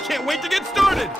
I can't wait to get started!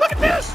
Look at this!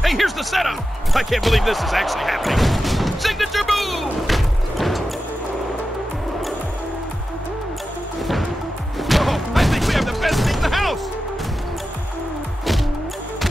Hey, here's the setup! I can't believe this is actually happening. Signature move! Oh, I think we have the best seat in the house!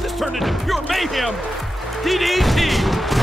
This turned into pure mayhem! DDT!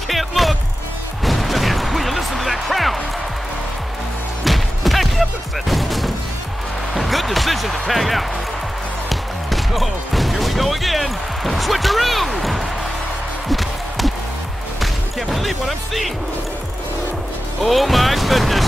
Can't look! Man, will you listen to that crowd? Magnificent! Good decision to tag out. Oh, here we go again. Switcheroo! I can't believe what I'm seeing. Oh my goodness.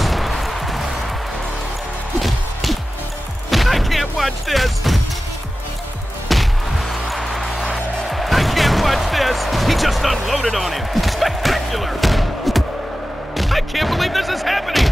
I can't watch this. Just unloaded on him. Spectacular. I can't believe this is happening.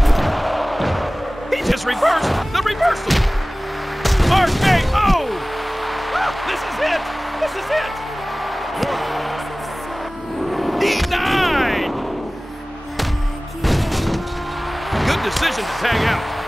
He just reversed the reversal. RKO. Ah, This is it. This is it. D9. Good decision to tag out.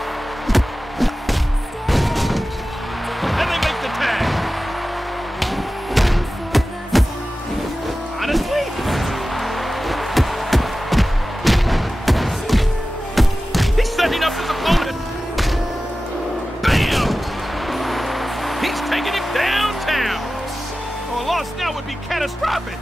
Loss now would be catastrophic.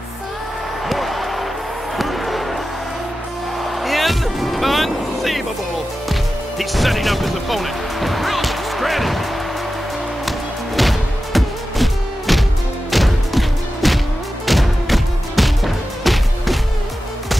Inconceivable. He's setting up his opponent. Brilliant strategy.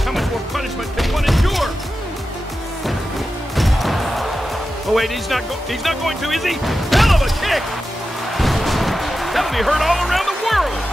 How much more punishment can one endure? Oh wait, he's not he's not going to, is he? Hell of a kick! That'll be heard all around the world!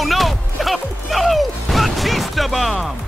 Oh no, no, no! Batista bomb!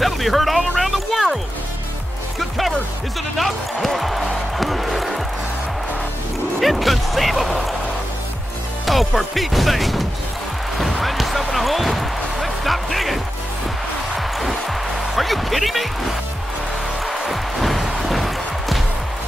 That'll be heard all around the world! Good cover, is it enough? Inconceivable! Oh, for Pete's sake! Find yourself in a hole? Let's stop digging! Are you kidding me?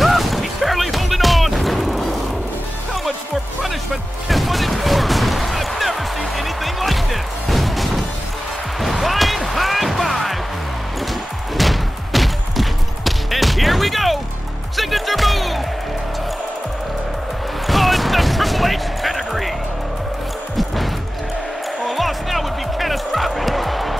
Ah, he's barely holding on!